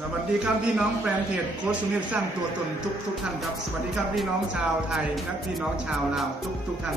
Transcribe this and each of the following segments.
สวัสดีครับพี่น้องแฟนเพจโค้ชสุนิตสร้างตัวตนทุกทุกท่านครับ สวัสดีครับพี่น้องชาวไทยและพี่น้องชาวลาวทุกทุกท่าน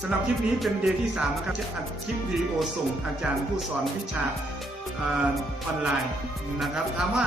สำหรับคลิปนี้เป็นเดย์ที่3นะครับจะอัดคลิปวิดีโอส่งอาจารย์ผู้สอนวิชาออนไลน์นะครับถามว่า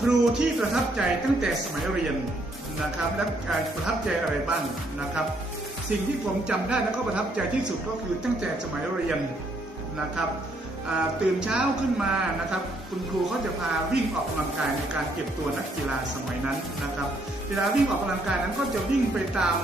ครูที่ประทับใจตั้งแต่สมัยเรียนนะครับและการประทับใจอะไรบ้างนะครับ สิ่งที่ผมจำได้และก็ประทับใจที่สุดก็คือตั้งแต่สมัยเรียนนะครับ ตื่นเช้าขึ้นมานะครับ คุณครูเขาจะพาวิ่งออกกำลังกายในการเก็บตัวนักกีฬาสมัยนั้นนะครับเวลาวิ่งออกกำลังกายนั้นก็จะวิ่งไปตาม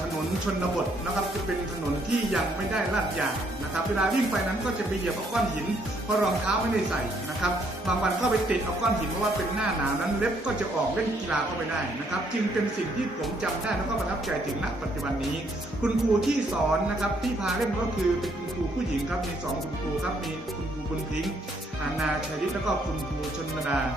ถนนชนบทนะครับจะเป็นถนนที่ยังไม่ได้ลาดยางนะครับเวลาวิ่งไปนั้นก็จะไปเหยียบก้อนหินเพราะรองเท้าไม่ได้ใส่นะครับบางวันก็ไปติดเอาก้อนหินเพราะว่าเป็นหน้าหนาวนั้นเล็บก็จะออกเล่นกีฬาก็ไม่ได้นะครับจึงเป็นสิ่งที่ผมจำได้แล้วก็ประทับใจถึงณปัจจุบันนี้ คุณครูที่สอนนะครับที่พาเล่นก็คือเป็นคุณครูผู้หญิงครับมีสองคุณครูครับมีคุณครูบุญพิงค์อานาชัยฤทธิ์แล้วก็คุณครูชนมดา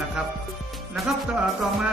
นะครับนะครับต่อมา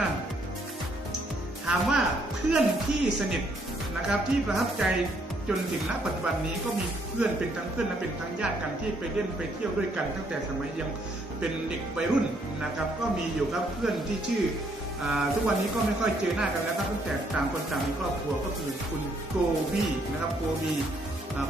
ามว่าเพื่อนที่สนิทนะครับที่ประทับใจจนถึงณปัจจุบันนี้ก็มีเพื่อนเป็นทั้งเพื่อนและเป็นทั้งญาติกันที่ไปเล่นไปเที่ยวด้วยกัน ตั้งแต่สมัยยังเป็นเด็กวัยรุ่นนะครับ ก็มีอยู่ครับเพื่อนที่ชื่อทุกวันนี้ก็ไม่ค่อยเจอหน้ากันแล้วครับตั้งแต่ต่างคนต่างมีครอบครัวก็คือคุณโกบีนะครับโกบี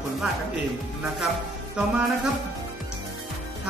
ผลวาดนั่นเองนะครับ ต่อมานะครับ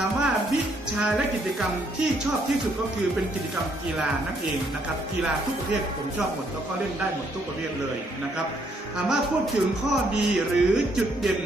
ามว่าวิชาและกิจกรรมที่ชอบที่สุดก็คือเป็นกิจกรรมกีฬานั่นเองนะครับกีฬาทุกประเภทผมชอบหมดแล้วก็เล่นได้หมดทุกประเภทเลยนะครับถามว่าพูดถึงข้อดีหรือจุดเด่น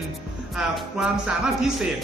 ความสามารถพิเศษ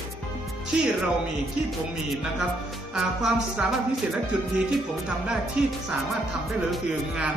ที่เรามีที่ผมมีนะครับอ่าความสามารถพิเศษและจุดดีที่ผมทำได้ที่สามารถทำได้เลยคืองาน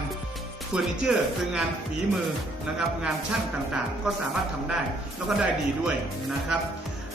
เฟอร์นิเจอร์คืองานฝีมือนะครับงานช่างต่างๆ ก็สามารถทำได้แล้วก็ได้ดีด้วยนะครับ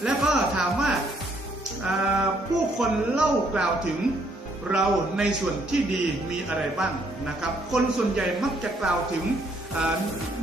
แล้วก็ถามว่า ผู้คนเล่ากล่าวถึงเราในส่วนที่ดีมีอะไรบ้างนะครับ คนส่วนใหญ่มักจะกล่าวถึง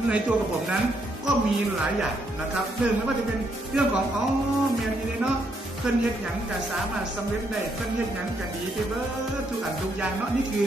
ในตัวกับผมนั้นก็มีหลายอย่างนะครับหนึ่งไม่ว่าจะเป็นเรื่องของอ๋อเมียนี่เนาะเพิ่นเฮ็ดหยังก็สามารถสำเร็จได้เพิ่นเฮ็ดหยังก็ดีไปเบิดทุกอันทุกอย่างเนาะนี่คือ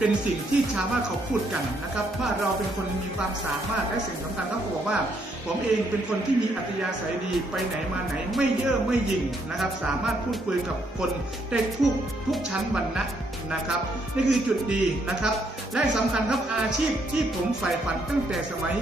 เป็นสิ่งที่ชาวบ้านเขาพูดกันนะครับ ว่าเราเป็นคนมีความสามารถและสิ่งสำคัญเขาบอกว่า ผมเองเป็นคนที่มีอัธยาศัยดีไปไหนมาไหนไม่เย่อไม่หยิงนะครับ สามารถพูดคุยกับคนได้ทุกทุกชั้นวรรณะนะครับนี่คือจุดดีนะครับ และสำคัญครับอาชีพที่ผมใฝ่ฝันตั้งแต่สมัย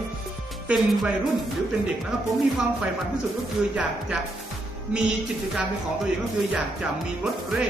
เป็นวัยรุ่นหรือเป็นเด็กนะครับ ผมมีความใฝ่ฝันที่สุดก็คืออยากจะมีกิจการเป็นของตัวเองก็คืออยากจะมีรถเร่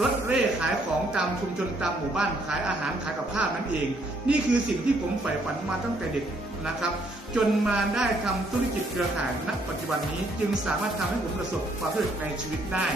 รถเร่ขายของตามชุมชนตามหมู่บ้านขายอาหารขายกับข้าวนั่นเอง นี่คือสิ่งที่ผมใฝ่ฝันมาตั้งแต่เด็กนะครับ จนมาได้ทำธุรกิจเครือข่ายณปัจจุบันนี้จึงสามารถทำให้ผมประสบความสำเร็จในชีวิตได้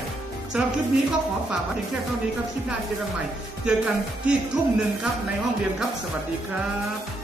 สำหรับคลิปนี้ก็ขอฝากไว้เพียงแค่เท่านี้ครับคลิปหน้าเจอกันใหม่ เจอกันที่ทุ่มหนึ่งครับในห้องเรียนครับ สวัสดีครับ